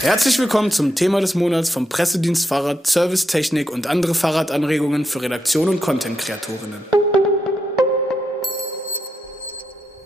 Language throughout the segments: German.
Herzlich willkommen zum Thema des Monats vom Pressedienst Fahrrad, Servicetechnik und andere Fahrradanregungen für Redaktion und Content-Kreatorinnen.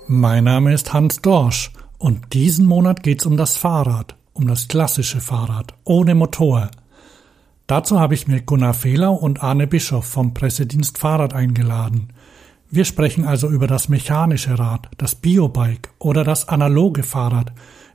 Mein Name ist Hans Dorsch und diesen Monat geht's um das Fahrrad, um das klassische Fahrrad, ohne Motor. Dazu habe ich mir Gunnar Fehlau und Arne Bischoff vom Pressedienst Fahrrad eingeladen. Wir sprechen also über das mechanische Rad, das Biobike oder das analoge Fahrrad,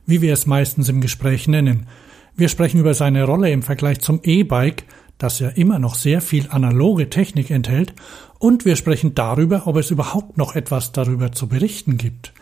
wie wir es meistens im Gespräch nennen. Wir sprechen über seine Rolle im Vergleich zum E-Bike, das ja immer noch sehr viel analoge Technik enthält, und wir sprechen darüber, ob es überhaupt noch etwas darüber zu berichten gibt.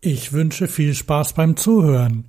Ich wünsche viel Spaß beim Zuhören.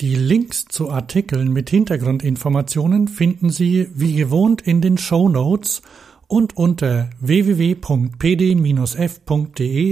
Die Links zu Artikeln mit Hintergrundinformationen finden Sie wie gewohnt in den Show Notes und unter www.pd-f.de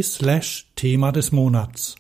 slash Thema des Monats.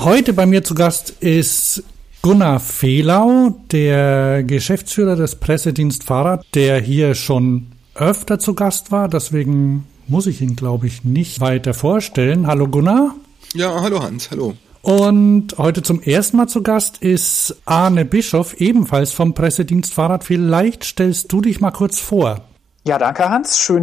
Heute bei mir zu Gast ist Gunnar Fehlau, der Geschäftsführer des Pressedienst Fahrrad, der hier schon öfter zu Gast war. Deswegen muss ich ihn, glaube ich, nicht weiter vorstellen. Hallo Gunnar. Ja, hallo Hans, hallo. Und heute zum ersten Mal zu Gast ist Arne Bischoff, ebenfalls vom Pressedienst Fahrrad. Vielleicht stellst du dich mal kurz vor. Ja, danke Hans. Schön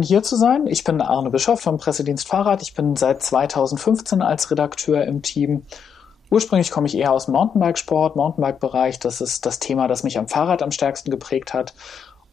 hier zu sein. Ich bin Arne Bischoff vom Pressedienst Fahrrad. Ich bin seit 2015 als Redakteur im Team Ursprünglich komme ich eher aus Mountainbikesport, Mountainbike-Bereich. Das ist das Thema, das mich am Fahrrad am stärksten geprägt hat.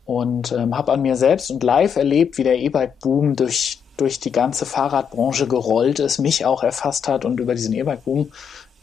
Und ähm, habe an mir selbst und live erlebt, wie der E-Bike-Boom durch, durch die ganze Fahrradbranche gerollt ist, mich auch erfasst hat. Und über diesen E-Bike-Boom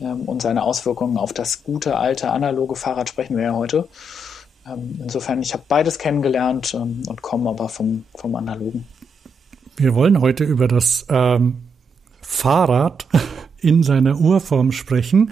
ähm, und seine Auswirkungen auf das gute, alte, analoge Fahrrad sprechen wir ja heute. Ähm, insofern, ich habe beides kennengelernt ähm, und komme aber vom, vom Analogen. Wir wollen heute über das ähm, Fahrrad in seiner Urform sprechen.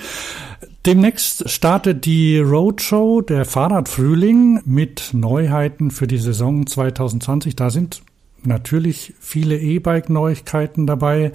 Demnächst startet die Roadshow der Fahrradfrühling mit Neuheiten für die Saison 2020. Da sind natürlich viele E-Bike-Neuigkeiten dabei.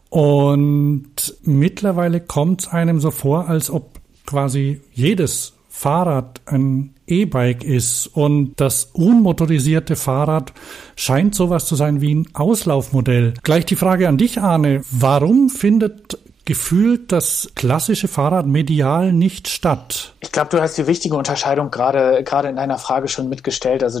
Und mittlerweile kommt es einem so vor, als ob quasi jedes Fahrrad ein E-Bike ist und das unmotorisierte Fahrrad scheint sowas zu sein wie ein Auslaufmodell. Gleich die Frage an dich, Arne. Warum findet gefühlt das klassische Fahrrad medial nicht statt. Ich glaube, du hast die wichtige Unterscheidung gerade gerade in deiner Frage schon mitgestellt. Also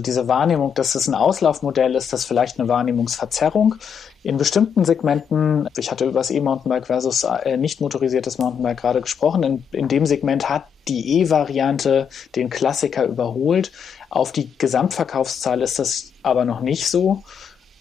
diese Wahrnehmung, dass es ein Auslaufmodell ist, das vielleicht eine Wahrnehmungsverzerrung. In bestimmten Segmenten, ich hatte über das E-Mountainbike versus äh, nicht motorisiertes Mountainbike gerade gesprochen, in, in dem Segment hat die E-Variante den Klassiker überholt. Auf die Gesamtverkaufszahl ist das aber noch nicht so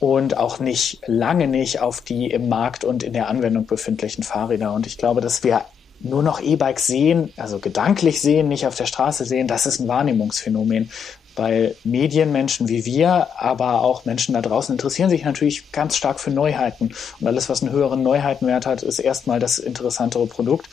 und auch nicht lange nicht auf die im Markt und in der Anwendung befindlichen Fahrräder. Und ich glaube, dass wir nur noch E-Bikes sehen, also gedanklich sehen, nicht auf der Straße sehen, das ist ein Wahrnehmungsphänomen. Weil Medienmenschen wie wir, aber auch Menschen da draußen interessieren sich natürlich ganz stark für Neuheiten. Und alles, was einen höheren Neuheitenwert hat, ist erstmal das interessantere Produkt.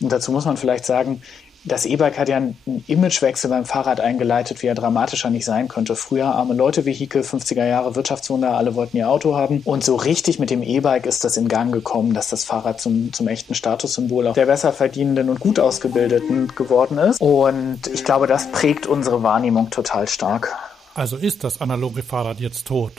Und dazu muss man vielleicht sagen, das E-Bike hat ja einen Imagewechsel beim Fahrrad eingeleitet, wie er dramatischer nicht sein könnte. Früher arme Leute, Vehikel, 50er Jahre Wirtschaftswunder, alle wollten ihr Auto haben. Und so richtig mit dem E-Bike ist das in Gang gekommen, dass das Fahrrad zum, zum echten Statussymbol auch der besser verdienenden und gut ausgebildeten geworden ist. Und ich glaube, das prägt unsere Wahrnehmung total stark. Also ist das analoge Fahrrad jetzt tot?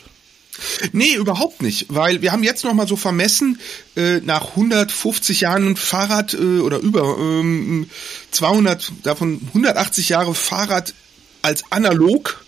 Nee, überhaupt nicht, weil wir haben jetzt noch mal so vermessen, äh, nach 150 Jahren Fahrrad äh, oder über ähm, 200, davon 180 Jahre Fahrrad als analog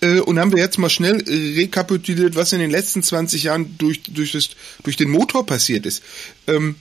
äh, und haben wir jetzt mal schnell rekapituliert, was in den letzten 20 Jahren durch, durch, das, durch den Motor passiert ist. Ähm,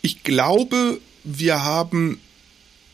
ich glaube, wir haben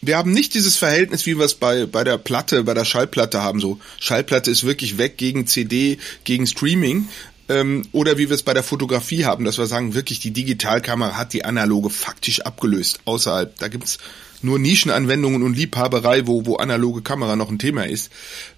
wir haben nicht dieses Verhältnis, wie wir es bei, bei der Platte, bei der Schallplatte haben. So, Schallplatte ist wirklich weg gegen CD, gegen Streaming. Ähm, oder wie wir es bei der Fotografie haben, dass wir sagen, wirklich die Digitalkamera hat die analoge faktisch abgelöst. Außerhalb, da gibt's nur Nischenanwendungen und Liebhaberei, wo, wo analoge Kamera noch ein Thema ist.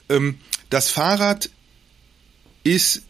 Ähm, das Fahrrad ist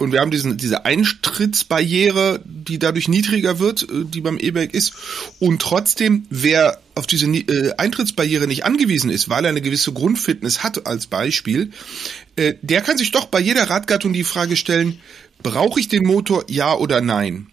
und wir haben diesen, diese Eintrittsbarriere, die dadurch niedriger wird, äh, die beim E-Bike ist. Und trotzdem, wer auf diese äh, Eintrittsbarriere nicht angewiesen ist, weil er eine gewisse Grundfitness hat als Beispiel, äh, der kann sich doch bei jeder Radgattung die Frage stellen, brauche ich den Motor, ja oder nein?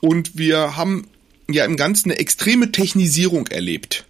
Und wir haben ja im Ganzen eine extreme Technisierung erlebt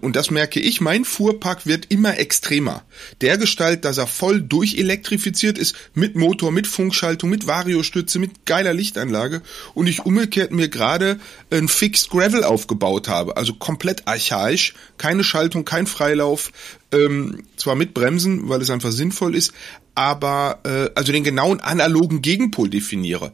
und das merke ich, mein Fuhrpark wird immer extremer. Der Gestalt, dass er voll durchelektrifiziert ist, mit Motor, mit Funkschaltung, mit Variostütze, mit geiler Lichtanlage und ich umgekehrt mir gerade ein Fixed Gravel aufgebaut habe. Also komplett archaisch, keine Schaltung, kein Freilauf, ähm, zwar mit Bremsen, weil es einfach sinnvoll ist, aber äh, also den genauen analogen Gegenpol definiere.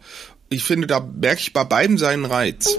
Ich finde, da merke ich bei beiden seinen Reiz.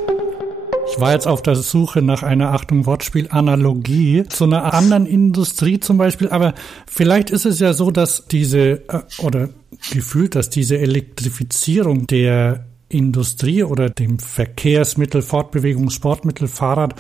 Ich war jetzt auf der Suche nach einer Achtung Wortspiel Analogie zu einer anderen Industrie zum Beispiel, aber vielleicht ist es ja so, dass diese äh, oder gefühlt, dass diese Elektrifizierung der Industrie oder dem Verkehrsmittel, Fortbewegung, Sportmittel, Fahrrad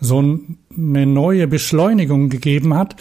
so eine neue Beschleunigung gegeben hat,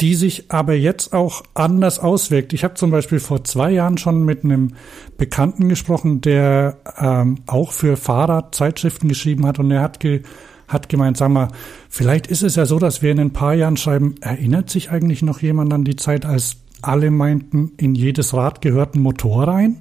die sich aber jetzt auch anders auswirkt. Ich habe zum Beispiel vor zwei Jahren schon mit einem Bekannten gesprochen, der ähm, auch für Fahrradzeitschriften geschrieben hat und er hat ge hat gemeint, sag mal, vielleicht ist es ja so, dass wir in ein paar Jahren schreiben, erinnert sich eigentlich noch jemand an die Zeit, als alle meinten, in jedes Rad gehört ein Motor rein?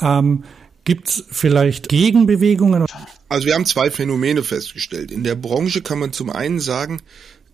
Ähm, Gibt es vielleicht Gegenbewegungen? Also wir haben zwei Phänomene festgestellt. In der Branche kann man zum einen sagen,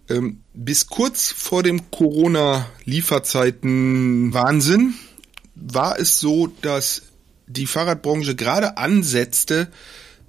ähm, bis kurz vor dem Corona-Lieferzeiten-Wahnsinn war es so, dass die Fahrradbranche gerade ansetzte,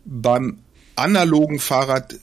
beim analogen Fahrrad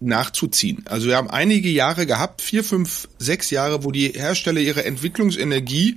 nachzuziehen. Also wir haben einige Jahre gehabt, vier, fünf, sechs Jahre, wo die Hersteller ihre Entwicklungsenergie,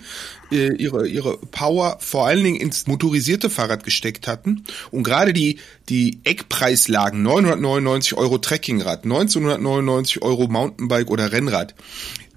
äh, ihre, ihre Power vor allen Dingen ins motorisierte Fahrrad gesteckt hatten. Und gerade die, die Eckpreislagen, 999 Euro Trekkingrad, 1999 Euro Mountainbike oder Rennrad,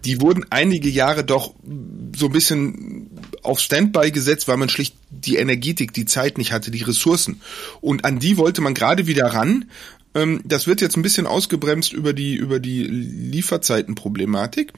die wurden einige Jahre doch so ein bisschen auf Standby gesetzt, weil man schlicht die Energetik, die Zeit nicht hatte, die Ressourcen. Und an die wollte man gerade wieder ran, das wird jetzt ein bisschen ausgebremst über die, über die Lieferzeitenproblematik.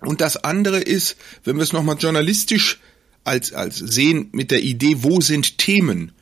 Und das andere ist, wenn wir es nochmal journalistisch als, als sehen mit der Idee, wo sind Themen,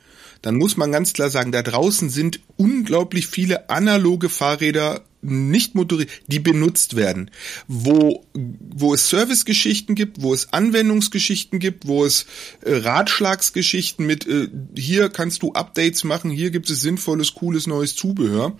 dann muss man ganz klar sagen, da draußen sind unglaublich viele analoge Fahrräder nicht motorisiert, die benutzt werden, wo, wo es Servicegeschichten gibt, wo es Anwendungsgeschichten gibt, wo es äh, Ratschlagsgeschichten mit, äh, hier kannst du Updates machen, hier gibt es sinnvolles, cooles, neues Zubehör.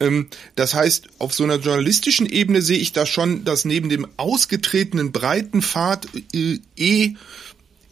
Ähm, das heißt, auf so einer journalistischen Ebene sehe ich da schon, dass neben dem ausgetretenen breiten Pfad äh, eh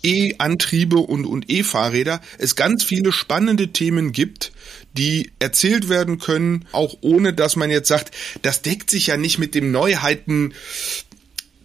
E-Antriebe und, und E-Fahrräder es ganz viele spannende Themen gibt, die erzählt werden können, auch ohne dass man jetzt sagt, das deckt sich ja nicht mit dem Neuheiten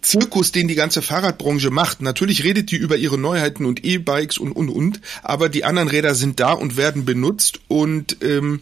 Zirkus, den die ganze Fahrradbranche macht. Natürlich redet die über ihre Neuheiten und E-Bikes und und und, aber die anderen Räder sind da und werden benutzt und ähm,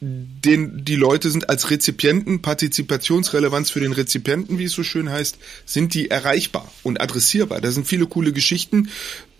den, die Leute sind als Rezipienten, Partizipationsrelevanz für den Rezipienten, wie es so schön heißt, sind die erreichbar und adressierbar. Da sind viele coole Geschichten,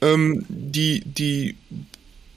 ähm, die, die,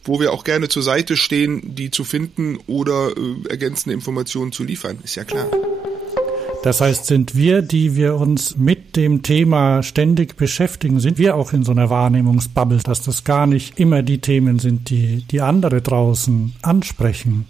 wo wir auch gerne zur Seite stehen, die zu finden oder äh, ergänzende Informationen zu liefern, ist ja klar. Das heißt, sind wir, die wir uns mit dem Thema ständig beschäftigen, sind wir auch in so einer Wahrnehmungsbubble, dass das gar nicht immer die Themen sind, die, die andere draußen ansprechen.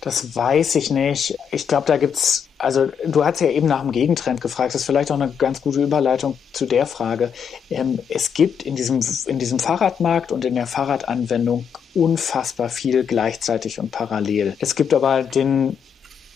Das weiß ich nicht. Ich glaube, da gibt's, also du hast ja eben nach dem Gegentrend gefragt. Das ist vielleicht auch eine ganz gute Überleitung zu der Frage. Ähm, es gibt in diesem, in diesem Fahrradmarkt und in der Fahrradanwendung unfassbar viel gleichzeitig und parallel. Es gibt aber den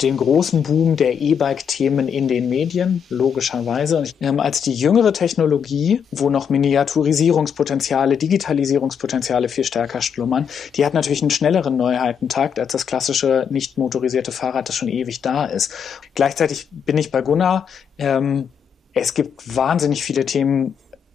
den großen Boom der E-Bike-Themen in den Medien, logischerweise. Ähm, als die jüngere Technologie, wo noch Miniaturisierungspotenziale, Digitalisierungspotenziale viel stärker schlummern, die hat natürlich einen schnelleren Neuheitentakt als das klassische nicht motorisierte Fahrrad, das schon ewig da ist. Gleichzeitig bin ich bei Gunnar. Ähm, es gibt wahnsinnig viele Themen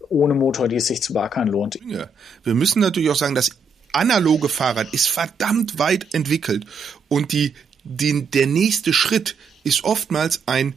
ohne Motor, die es sich zu beackern lohnt. Ja. Wir müssen natürlich auch sagen, das analoge Fahrrad ist verdammt weit entwickelt und die den, der nächste Schritt ist oftmals ein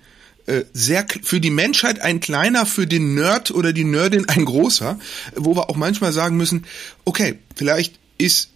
äh, sehr für die Menschheit ein kleiner, für den Nerd oder die Nerdin ein großer, wo wir auch manchmal sagen müssen, okay, vielleicht ist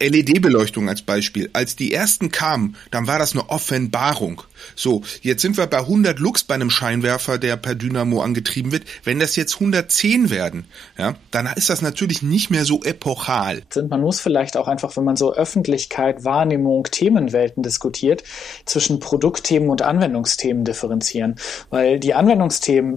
LED-Beleuchtung als Beispiel. Als die ersten kamen, dann war das eine Offenbarung. So, jetzt sind wir bei 100 Lux bei einem Scheinwerfer, der per Dynamo angetrieben wird. Wenn das jetzt 110 werden, ja, dann ist das natürlich nicht mehr so epochal. Man muss vielleicht auch einfach, wenn man so Öffentlichkeit, Wahrnehmung, Themenwelten diskutiert, zwischen Produktthemen und Anwendungsthemen differenzieren. Weil die Anwendungsthemen,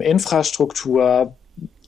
Infrastruktur,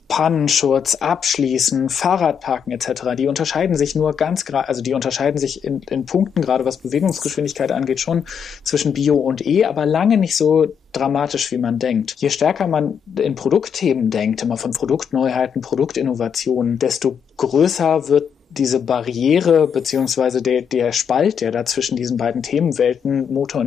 Pannenschutz, Abschließen, Fahrradparken etc., die unterscheiden sich nur ganz gerade, also die unterscheiden sich in, in Punkten, gerade was Bewegungsgeschwindigkeit angeht, schon zwischen Bio und E, aber lange nicht so dramatisch, wie man denkt. Je stärker man in Produktthemen denkt, immer von Produktneuheiten, Produktinnovationen, desto größer wird diese Barriere beziehungsweise der, der Spalt, der da zwischen diesen beiden Themenwelten Motor und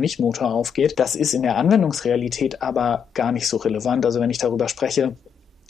Nicht-Motor aufgeht, das ist in der Anwendungsrealität aber gar nicht so relevant. Also wenn ich darüber spreche,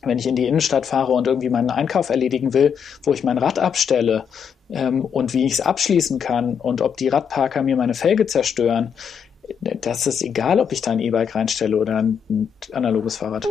wenn ich in die Innenstadt fahre und irgendwie meinen Einkauf erledigen will, wo ich mein Rad abstelle ähm, und wie ich es abschließen kann und ob die Radparker mir meine Felge zerstören, das ist egal, ob ich da ein E-Bike reinstelle oder ein, ein analoges Fahrrad.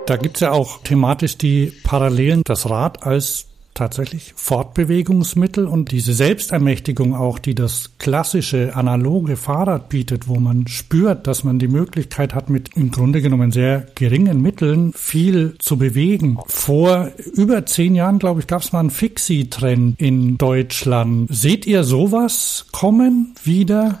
Da gibt es ja auch thematisch die Parallelen, das Rad als tatsächlich Fortbewegungsmittel und diese Selbstermächtigung auch, die das klassische analoge Fahrrad bietet, wo man spürt, dass man die Möglichkeit hat, mit im Grunde genommen sehr geringen Mitteln viel zu bewegen. Vor über zehn Jahren, glaube ich, gab es mal einen Fixie-Trend in Deutschland. Seht ihr sowas kommen wieder?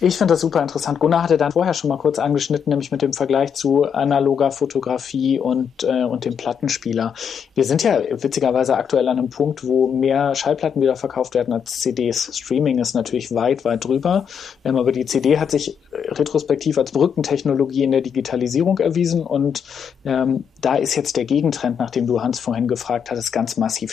Ich finde das super interessant. Gunnar hatte dann vorher schon mal kurz angeschnitten, nämlich mit dem Vergleich zu analoger Fotografie und, äh, und dem Plattenspieler. Wir sind ja witzigerweise aktuell an einem Punkt, Punkt, wo mehr Schallplatten wieder verkauft werden als CDs. Streaming ist natürlich weit, weit drüber. Ähm, aber die CD hat sich äh, retrospektiv als Brückentechnologie in der Digitalisierung erwiesen und ähm, da ist jetzt der Gegentrend, nachdem du Hans vorhin gefragt hattest, ganz massiv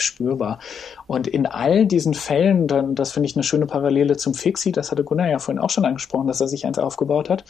spürbar. Und in all diesen Fällen, dann, das finde ich eine schöne Parallele zum Fixie, das hatte Gunnar ja vorhin auch schon angesprochen, dass er sich eins aufgebaut hat.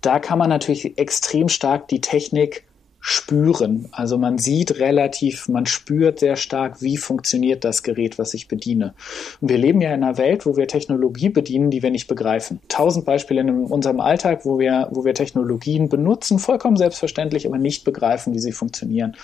Da kann man natürlich extrem stark die Technik spüren. Also man sieht relativ, man spürt sehr stark, wie funktioniert das Gerät, was ich bediene. Und wir leben ja in einer Welt, wo wir Technologie bedienen, die wir nicht begreifen. Tausend Beispiele in unserem Alltag, wo wir, wo wir Technologien benutzen, vollkommen selbstverständlich, aber nicht begreifen, wie sie funktionieren.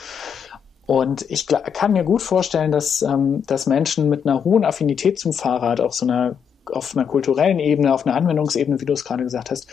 Und ich kann mir gut vorstellen, dass, ähm, dass Menschen mit einer hohen Affinität zum Fahrrad auf so einer, auf einer kulturellen Ebene, auf einer Anwendungsebene, wie du es gerade gesagt hast,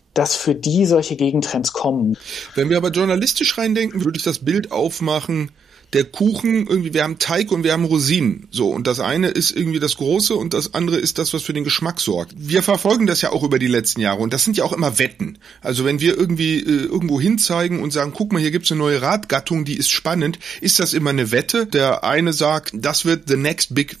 dass für die solche Gegentrends kommen. Wenn wir aber journalistisch reindenken, würde ich das Bild aufmachen, der Kuchen, irgendwie, wir haben Teig und wir haben Rosinen. So, und das eine ist irgendwie das Große und das andere ist das, was für den Geschmack sorgt. Wir verfolgen das ja auch über die letzten Jahre und das sind ja auch immer Wetten. Also wenn wir irgendwie äh, irgendwo hinzeigen und sagen, guck mal, hier gibt's eine neue Radgattung, die ist spannend, ist das immer eine Wette. Der eine sagt, das wird the next big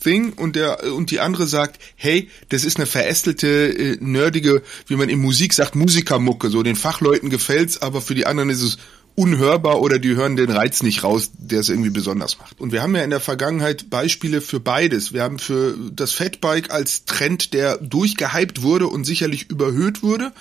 thing und der und die andere sagt, hey, das ist eine verästelte, äh, nerdige, wie man in Musik sagt, Musikermucke. So, den Fachleuten gefällt's, aber für die anderen ist es unhörbar oder die hören den Reiz nicht raus, der es irgendwie besonders macht. Und wir haben ja in der Vergangenheit Beispiele für beides. Wir haben für das Fatbike als Trend, der durchgehypt wurde und sicherlich überhöht wurde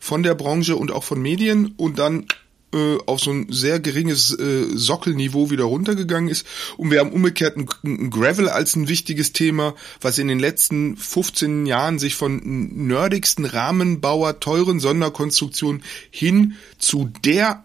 von der Branche und auch von Medien und dann äh, auf so ein sehr geringes äh, Sockelniveau wieder runtergegangen ist. Und wir haben umgekehrt ein, Gravel als ein wichtiges Thema, was in den letzten 15 Jahren sich von nerdigsten Rahmenbauer, teuren Sonderkonstruktionen hin zu der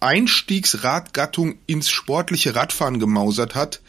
Einstiegsradgattung ins sportliche Radfahren gemausert hat,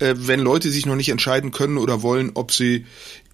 äh, wenn Leute sich noch nicht entscheiden können oder wollen, ob sie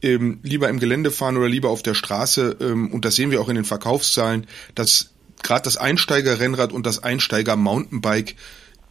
ähm, lieber im Gelände fahren oder lieber auf der Straße. Ähm, und das sehen wir auch in den Verkaufszahlen, dass gerade das Einsteiger-Rennrad und das Einsteiger-Mountainbike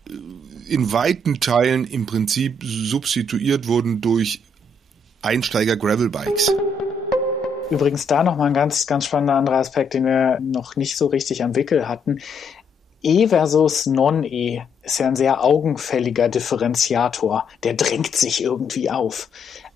äh, in weiten Teilen im Prinzip substituiert wurden durch Einsteiger-Gravel-Bikes. Übrigens da nochmal ein ganz, ganz spannender anderer Aspekt, den wir noch nicht so richtig am Wickel hatten. E versus Non-E ist ja ein sehr augenfälliger Differenziator. Der drängt sich irgendwie auf.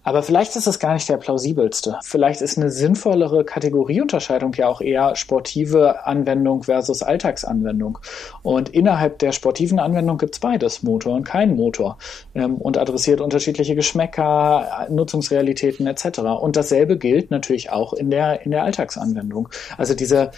Aber vielleicht ist es gar nicht der plausibelste. Vielleicht ist eine sinnvollere Kategorieunterscheidung ja auch eher sportive Anwendung versus Alltagsanwendung. Und innerhalb der sportiven Anwendung gibt's beides, Motor und kein Motor. Ähm, und adressiert unterschiedliche Geschmäcker, Nutzungsrealitäten etc. Und dasselbe gilt natürlich auch in der, in der Alltagsanwendung. Also diese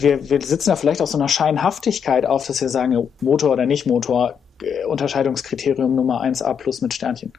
wir, wir sitzen da vielleicht auf so einer Scheinhaftigkeit auf, dass wir sagen, Motor oder nicht Motor, äh, Unterscheidungskriterium Nummer 1a plus mit Sternchen.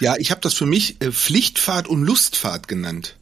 Ja, ich habe das für mich äh, Pflichtfahrt und Lustfahrt genannt.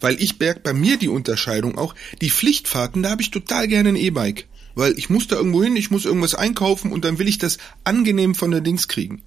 Weil ich berg bei mir die Unterscheidung auch. Die Pflichtfahrten, da habe ich total gerne ein E-Bike. Weil ich muss da irgendwo hin, ich muss irgendwas einkaufen und dann will ich das angenehm von der Dings kriegen.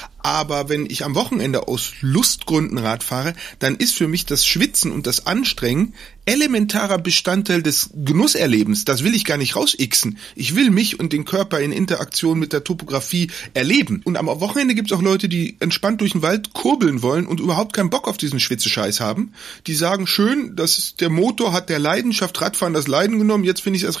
Aber wenn ich am Wochenende aus Lustgründen Rad fahre, dann ist für mich das Schwitzen und das Anstrengen elementarer Bestandteil des Genusserlebens. Das will ich gar nicht rausixen. Ich will mich und den Körper in Interaktion mit der Topografie erleben. Und am Wochenende gibt es auch Leute, die entspannt durch den Wald kurbeln wollen und überhaupt keinen Bock auf diesen Schwitzescheiß haben. Die sagen, schön, dass der Motor hat der Leidenschaft Radfahren das Leiden genommen, jetzt finde ich das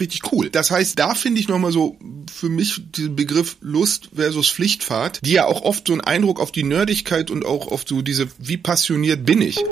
richtig cool. Das heißt, da finde ich nochmal so für mich diesen Begriff Lust versus Pflichtfahrt, die ja auch oft so einen Eindruck auf die Nerdigkeit und auch auf so diese, wie passioniert bin ich.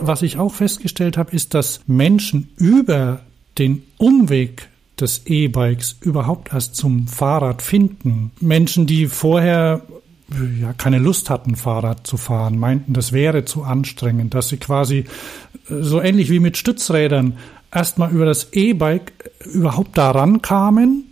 Was ich auch festgestellt habe, ist, dass Menschen über den Umweg des E-Bikes überhaupt erst zum Fahrrad finden. Menschen, die vorher ja, keine Lust hatten, Fahrrad zu fahren, meinten, das wäre zu anstrengend, dass sie quasi äh, so ähnlich wie mit Stützrädern erstmal über das E-Bike überhaupt daran kamen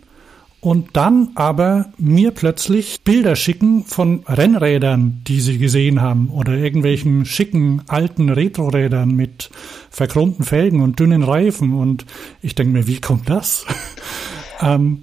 und dann aber mir plötzlich Bilder schicken von Rennrädern, die sie gesehen haben oder irgendwelchen schicken alten Retrorädern mit verchromten Felgen und dünnen Reifen und ich denke mir, wie kommt das? ähm,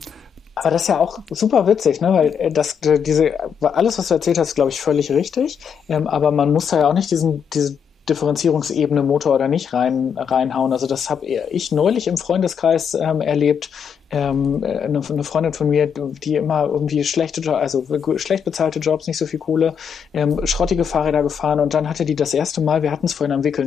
aber das ist ja auch super witzig, ne? Weil äh, das, diese, alles, was du erzählt hast, glaube ich, völlig richtig. Ähm, aber man muss da ja auch nicht diesen, diese Differenzierungsebene Motor oder nicht rein, reinhauen. Also das habe ich neulich im Freundeskreis ähm, erlebt. Ähm, eine, eine, Freundin von mir, die immer irgendwie schlechte, also schlecht bezahlte Jobs, nicht so viel Kohle, ähm, schrottige Fahrräder gefahren und dann hatte die das erste Mal, wir hatten es vorhin am Wickel,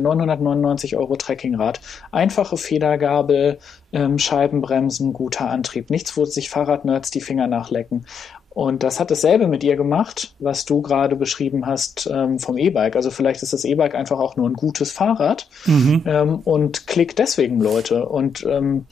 999 Euro Trekkingrad, einfache Federgabel, ähm, Scheibenbremsen, guter Antrieb, nichts, wo sich Fahrradnerds die Finger nachlecken. Und das hat dasselbe mit ihr gemacht, was du gerade beschrieben hast ähm, vom E-Bike. Also vielleicht ist das E-Bike einfach auch nur ein gutes Fahrrad mhm. ähm, und klickt deswegen Leute. Und ähm,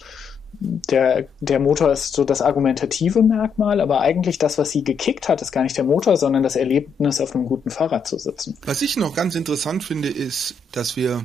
der, der Motor ist so das argumentative Merkmal, aber eigentlich das, was sie gekickt hat, ist gar nicht der Motor, sondern das Erlebnis, auf einem guten Fahrrad zu sitzen. Was ich noch ganz interessant finde, ist, dass wir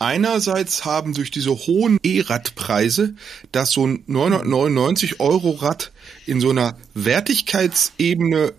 Einerseits haben durch diese hohen E-Radpreise, dass so ein 999 Euro Rad in so einer Wertigkeitsebene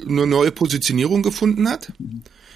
eine neue Positionierung gefunden hat.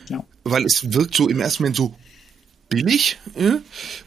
Ja. Weil es wirkt so im ersten Moment so billig. Ja?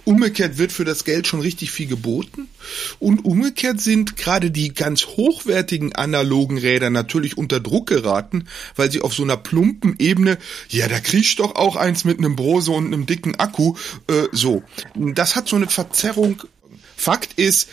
Umgekehrt wird für das Geld schon richtig viel geboten. Und umgekehrt sind gerade die ganz hochwertigen analogen Räder natürlich unter Druck geraten, weil sie auf so einer plumpen Ebene, ja, da kriegst doch auch eins mit einem Brose und einem dicken Akku, äh, so. Das hat so eine Verzerrung. Fakt ist,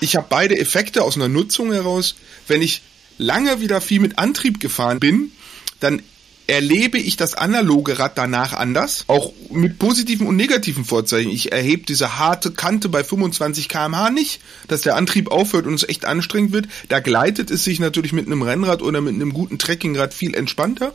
ich habe beide Effekte aus einer Nutzung heraus. Wenn ich lange wieder viel mit Antrieb gefahren bin, dann erlebe ich das analoge Rad danach anders, auch mit positiven und negativen Vorzeichen. Ich erhebe diese harte Kante bei 25 km/h nicht, dass der Antrieb aufhört und es echt anstrengend wird. Da gleitet es sich natürlich mit einem Rennrad oder mit einem guten Trekkingrad viel entspannter.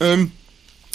Ähm,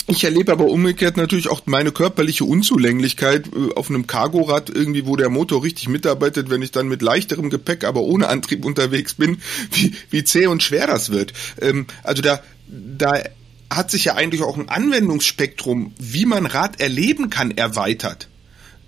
ich erlebe aber umgekehrt natürlich auch meine körperliche Unzulänglichkeit äh, auf einem Cargorad irgendwie, wo der Motor richtig mitarbeitet, wenn ich dann mit leichterem Gepäck, aber ohne Antrieb unterwegs bin, wie, wie zäh und schwer das wird. Ähm, also da, da hat sich ja eigentlich auch ein Anwendungsspektrum, wie man Rad erleben kann, erweitert.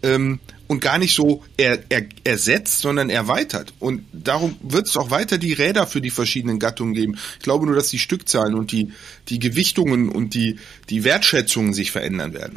Ähm, und gar nicht so er, er, ersetzt, sondern erweitert. Und darum wird es auch weiter die Räder für die verschiedenen Gattungen geben. Ich glaube nur, dass die Stückzahlen und die, die Gewichtungen und die, die Wertschätzungen sich verändern werden.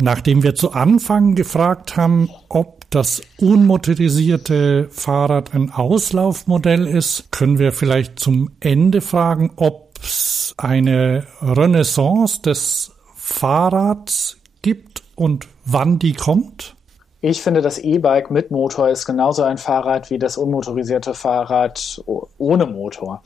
Nachdem wir zu Anfang gefragt haben, ob das unmotorisierte Fahrrad ein Auslaufmodell ist, können wir vielleicht zum Ende fragen, ob es eine Renaissance des Fahrrads gibt und wann die kommt? Ich finde, das E-Bike mit Motor ist genauso ein Fahrrad wie das unmotorisierte Fahrrad ohne Motor.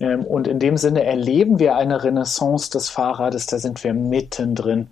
Ähm, und in dem Sinne erleben wir eine Renaissance des Fahrrades, da sind wir mittendrin.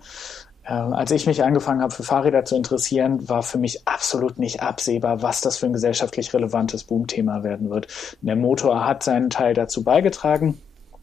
Ähm, als ich mich angefangen habe, für Fahrräder zu interessieren, war für mich absolut nicht absehbar, was das für ein gesellschaftlich relevantes Boomthema werden wird. Der Motor hat seinen Teil dazu beigetragen,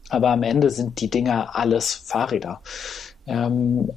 aber am Ende sind die Dinger alles Fahrräder. Ähm,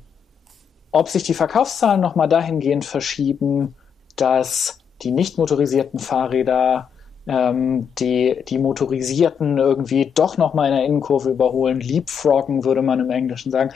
ob sich die Verkaufszahlen nochmal dahingehend verschieben, dass die nicht motorisierten Fahrräder ähm, die, die motorisierten irgendwie doch nochmal in der Innenkurve überholen, leapfroggen würde man im Englischen sagen.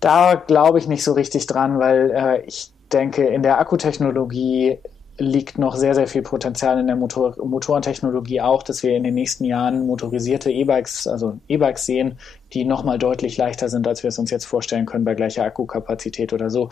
Da glaube ich nicht so richtig dran, weil äh, ich denke, in der Akkutechnologie liegt noch sehr, sehr viel Potenzial in der Motor Motorentechnologie auch, dass wir in den nächsten Jahren motorisierte E-Bikes, also E-Bikes sehen, die nochmal deutlich leichter sind, als wir es uns jetzt vorstellen können bei gleicher Akkukapazität oder so.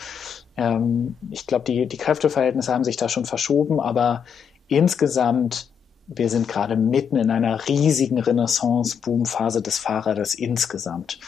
Ähm, ich glaube, die, die Kräfteverhältnisse haben sich da schon verschoben, aber insgesamt wir sind gerade mitten in einer riesigen Renaissance-Boom-Phase des Fahrrades insgesamt.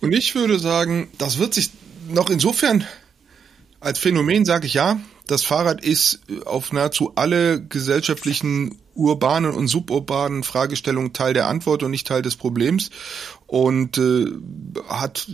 Und ich würde sagen, das wird sich noch insofern als Phänomen sage ich ja, das Fahrrad ist auf nahezu alle gesellschaftlichen urbanen und suburbanen Fragestellungen Teil der Antwort und nicht Teil des Problems und äh, hat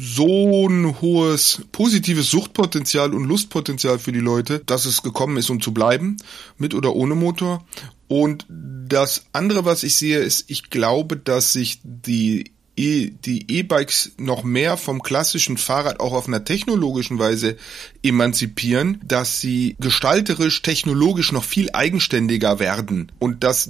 so ein hohes positives Suchtpotenzial und Lustpotenzial für die Leute, dass es gekommen ist, um zu bleiben, mit oder ohne Motor. Und das andere, was ich sehe, ist, ich glaube, dass sich die E, die E-Bikes noch mehr vom klassischen Fahrrad auch auf einer technologischen Weise emanzipieren, dass sie gestalterisch, technologisch noch viel eigenständiger werden. Und dass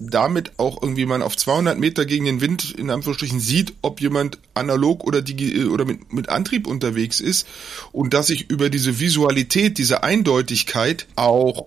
damit auch irgendwie man auf 200 Meter gegen den Wind in Anführungsstrichen sieht, ob jemand analog oder, digi oder mit, mit Antrieb unterwegs ist. Und dass sich über diese Visualität, diese Eindeutigkeit auch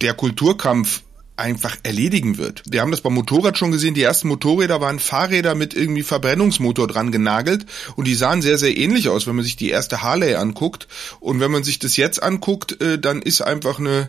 der Kulturkampf einfach erledigen wird. Wir haben das beim Motorrad schon gesehen, die ersten Motorräder waren Fahrräder mit irgendwie Verbrennungsmotor dran genagelt und die sahen sehr, sehr ähnlich aus, wenn man sich die erste Harley anguckt. Und wenn man sich das jetzt anguckt, äh, dann ist einfach eine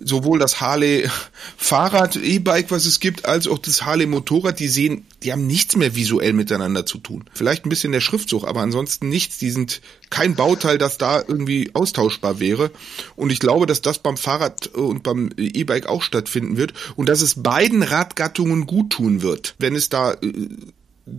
sowohl das Harley Fahrrad, E-Bike, was es gibt, als auch das Harley Motorrad, die sehen, die haben nichts mehr visuell miteinander zu tun. Vielleicht ein bisschen der Schriftzug, aber ansonsten nichts. Die sind kein Bauteil, das da irgendwie austauschbar wäre. Und ich glaube, dass das beim Fahrrad und beim E-Bike auch stattfinden wird und dass es beiden Radgattungen gut tun wird, wenn es da äh,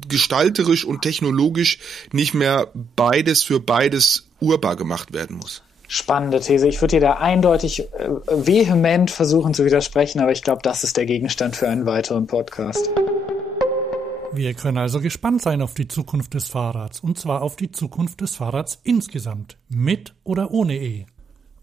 gestalterisch und technologisch nicht mehr beides für beides urbar gemacht werden muss spannende These. Ich würde dir da eindeutig äh, vehement versuchen zu widersprechen, aber ich glaube, das ist der Gegenstand für einen weiteren Podcast. Wir können also gespannt sein auf die Zukunft des Fahrrads und zwar auf die Zukunft des Fahrrads insgesamt, mit oder ohne E.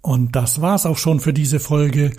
Und das war's auch schon für diese Folge.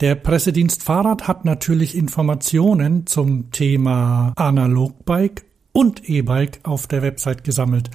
Der Pressedienst Fahrrad hat natürlich Informationen zum Thema Analogbike und E-Bike auf der Website gesammelt.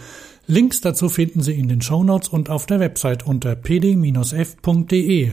Links dazu finden Sie in den Shownotes und auf der Website unter pd-f.de.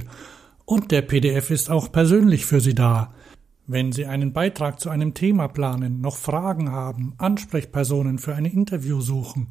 Und der PDF ist auch persönlich für Sie da. Wenn Sie einen Beitrag zu einem Thema planen, noch Fragen haben, Ansprechpersonen für ein Interview suchen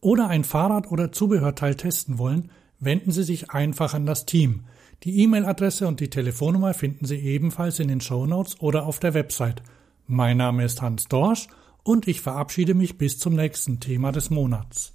oder ein Fahrrad oder Zubehörteil testen wollen, wenden Sie sich einfach an das Team. Die E-Mail-Adresse und die Telefonnummer finden Sie ebenfalls in den Shownotes oder auf der Website. Mein Name ist Hans Dorsch und ich verabschiede mich bis zum nächsten Thema des Monats.